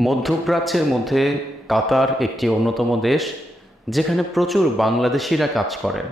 মধ্যপ্রাচ্যের মধ্যে কাতার একটি অন্যতম দেশ, যেখানে প্রচুর বাংলাদেশিরা কাজ করেন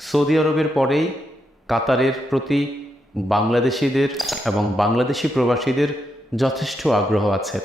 সৌদি আরবের পরেই কাতারের প্রতি বাংলাদেশিদের এবং বাংলাদেশি প্রবাসীদের যথেষ্ট আগ্রহ আছে।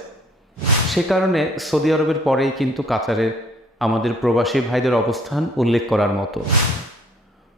সে কারণে সৌদি আরবের পরেই কিন্তু কাতারের আমাদের প্রবাসী ভাইদের অবস্থান উল্লেখ করার মতো।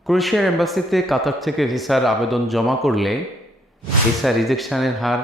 ক্রোয়েশিয়ার এম্বাসিতে কাতার থেকে ভিসার আবেদন জমা করলে ভিসা রিজেকশনের হার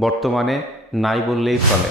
বর্তমানে নাই বললেই চলে।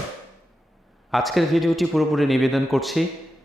আজকের ভিডিওটি পুরোপুরি নিবেদন করছি,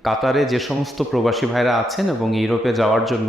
কাতারে যে সমস্ত প্রবাসী ভাইরা আছেন এবং ইউরোপে যাওয়ার জন্য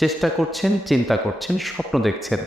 চেষ্টা করছেন, চিন্তা করছেন, স্বপ্ন দেখছেন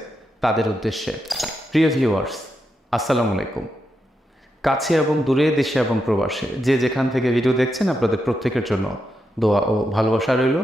তাদের উদ্দেশ্যে। প্রিয় ভিউয়ার্স আসসালামু আলাইকুম। কাছে এবং দূরে, দেশে এবং প্রবাসে যে যেখান থেকে ভিডিও দেখছেন, আপনাদের প্রত্যেকের জন্য দোয়া ও ভালোবাসা রইল।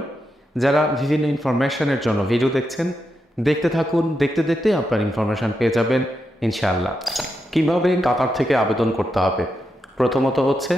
যারা বিভিন্ন ইনফরমেশনের জন্য ভিডিও দেখছেন, দেখতে থাকুন, দেখতে দেখতে আপনার ইনফরমেশন পেয়ে যাবেন, ইনশাআল্লাহ। কীভাবে কাতার থেকে আবেদন করতে হবে? প্রথমত হচ্ছে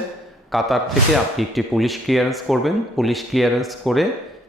কাতার থেকে আপনি একটি পুলিশ ক্লিয়ারেন্স করবেন। পুলিশ ক্লিয়ারেন্স করে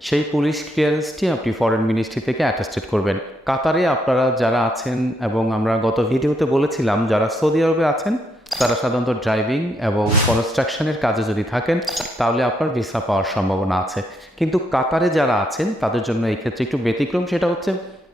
সেই পুলিশ ক্লিয়ারেন্সটি আপনি ফরেন মিনিস্ট্রি থেকে অ্যাটাস্টেড করবেন। কাতারে আপনারা যারা আছেন এবং আমরা গত ভিডিওতে বলেছিলাম, যারা সৌদি আরবে আছেন, তারা সাধারণত ড্রাইভিং এবং কনস্ট্রাকশনের কাজে যদি থাকেন, তাহলে আপনার ভিসা পাওয়ার সম্ভাবনা আছে। কিন্তু কাতারে যারা আছেন, তাদের জন্য এই ক্ষেত্রে একটু ব্যতিক্রম, সেটা হচ্ছে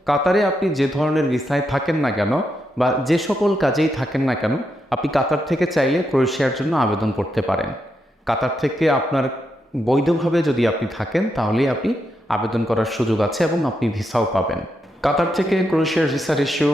কাতারে আপনি যে ধরনের ভিসায় থাকেন না কেন বা যে সকল কাজেই থাকেন না কেন, আপনি কাতার থেকে চাইলে ক্রোয়েশিয়ার জন্য আবেদন করতে পারেন। কাতার থেকে আপনার বৈধভাবে যদি আপনি থাকেন, তাহলেই আপনি আবেদন করার সুযোগ আছে এবং আপনি ভিসাও পাবেন। কাতার থেকে ক্রোয়েশিয়ার ভিসা রেশিও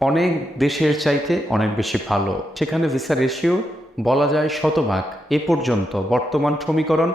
অনেক দেশের চাইতে অনেক বেশি ভালো। সেখানে ভিসা রেশিও বলা যায় শতভাগ। এ পর্যন্ত বর্তমান সমীকরণ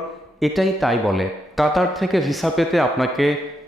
এটাই তাই বলে। কাতার থেকে ভিসা পেতে আপনাকে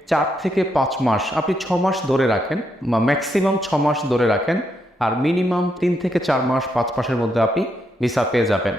চার থেকে পাঁচ মাস, আপনি ছ মাস ধরে রাখেন ম্যাক্সিমাম ছ মাস ধরে রাখেন, আর মিনিমাম তিন থেকে চার মাস, পাঁচ মাসের মধ্যে আপনি ভিসা পেয়ে যাবেন।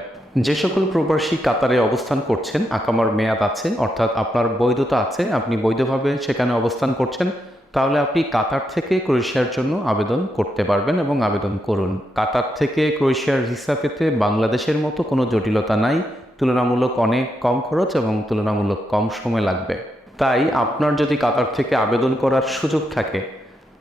যে সকল প্রবাসী কাতারে অবস্থান করছেন, আকামার মেয়াদ আছে, অর্থাৎ আপনার বৈধতা আছে, আপনি বৈধভাবে সেখানে অবস্থান করছেন, তাহলে আপনি কাতার থেকে ক্রোয়েশিয়ার জন্য আবেদন করতে পারবেন এবং আবেদন করুন। কাতার থেকে ক্রোয়েশিয়ার ভিসা পেতে বাংলাদেশের মতো কোনো জটিলতা নাই, তুলনামূলক অনেক কম খরচ এবং তুলনামূলক কম সময় লাগবে। তাই আপনার যদি কাতার থেকে আবেদন করার সুযোগ থাকে,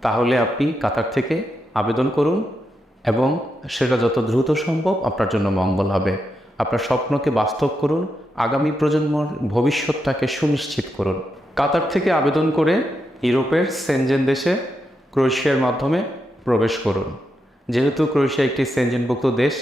তাহলে আপনি কাতার থেকে আবেদন করুন এবং সেটা যত দ্রুত সম্ভব আপনার জন্য মঙ্গল হবে। আপনার স্বপ্নকে বাস্তব করুন, আগামী প্রজন্মর ভবিষ্যৎটাকে সুনিশ্চিত করুন। কাতার থেকে আবেদন করে ইউরোপের সেনজেন দেশে ক্রোয়েশিয়ার মাধ্যমে প্রবেশ করুন। যেহেতু ক্রোয়েশিয়া একটি সেনজেনভুক্ত দেশ,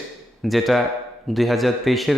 যেটা দুই হাজার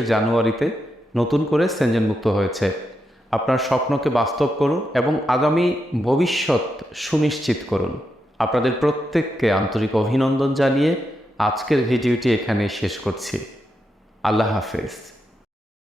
জানুয়ারিতে নতুন করে সেনজেনভুক্ত হয়েছে। আপনার স্বপ্নকে বাস্তব করুন এবং আগামী ভবিষ্যৎ সুনিশ্চিত করুন। আপনাদের প্রত্যেককে আন্তরিক অভিনন্দন জানিয়ে আজকের ভিডিওটি এখানে শেষ করছি। আল্লাহ হাফেজ।